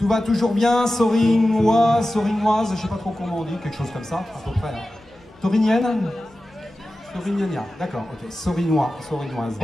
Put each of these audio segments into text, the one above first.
Tout va toujours bien, Sorinois, Sorinoise, je sais pas trop comment on dit, quelque chose comme ça, à peu près. hein. Torinienne d'accord, ok. Sorinois, Sorinoise.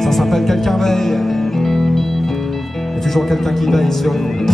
Ça s'appelle Quelqu'un veille. Il y a toujours quelqu'un qui veille sur nous.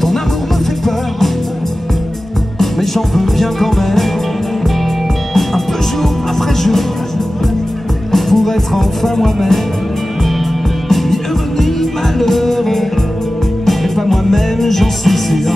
Ton amour me fait peur, mais j'en veux bien quand même. Un peu jour après jour, pour être enfin moi-même. Ni heureux ni malheureux, j'en suis sûr.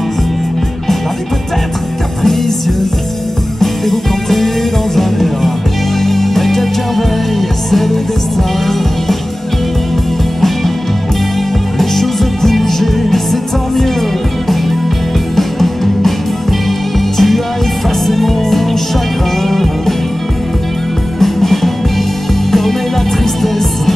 La vie peut être capricieuse,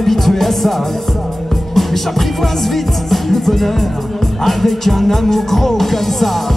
habitué à ça. Mais j'apprivoise vite le bonheur avec un amour gros comme ça.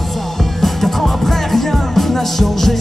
Quatre ans après, rien n'a changé.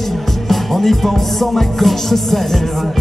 En y pensant, ma gorge se serre.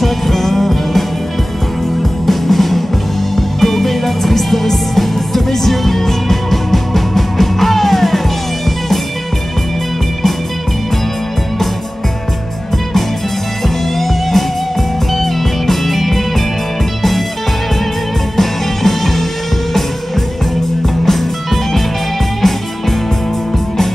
such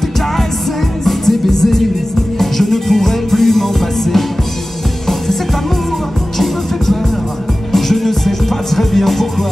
tes caresses tes baisers, je ne pourrais plus m'en passer. C'est cet amour qui me fait peur. Je ne sais pas très bien pourquoi.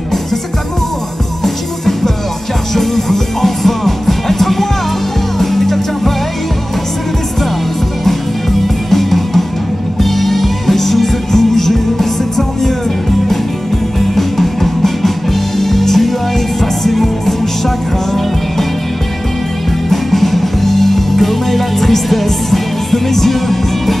Tristesse de mes yeux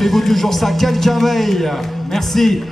Rappelez-vous toujours ça, quelqu'un veille. Merci.